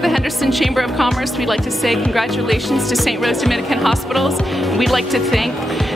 the Henderson Chamber of Commerce, we'd like to say congratulations to St. Rose Dominican Hospitals. We'd like to thank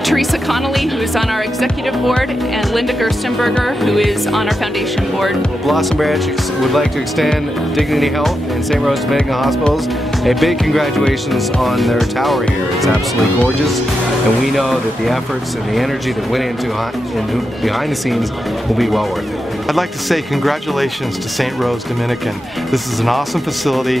Teresa Connolly, who is on our executive board, and Linda Gerstenberger, who is on our foundation board. Blossom Branch would like to extend Dignity Health and St. Rose Dominican Hospitals a big congratulations on their tower here. It's absolutely gorgeous, and we know that the efforts and the energy that went into in, behind the scenes will be well worth it. I'd like to say congratulations to St. Rose Dominican. This is an awesome facility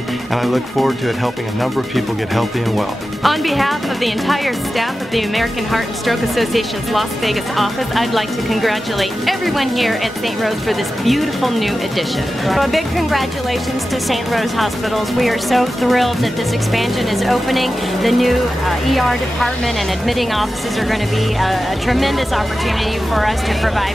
and I look forward to it helping a number of people get healthy and well. On behalf of the entire staff of the American Heart and Stroke Association's Las Vegas office, I'd like to congratulate everyone here at St. Rose for this beautiful new addition. a big congratulations to St. Rose Hospitals. We are so thrilled that this expansion is opening. The new uh, ER department and admitting offices are going to be a, a tremendous opportunity for us to provide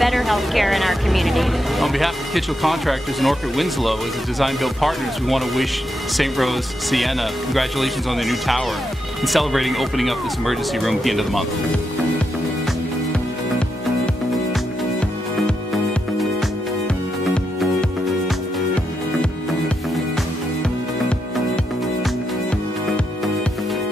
better health care in our community. On behalf of Kitchell Contractors and Orcutt Winslow, as a design build partners, we want to wish St. Rose Siena congratulations on their new tower and celebrating opening up this emergency room at the end of the month.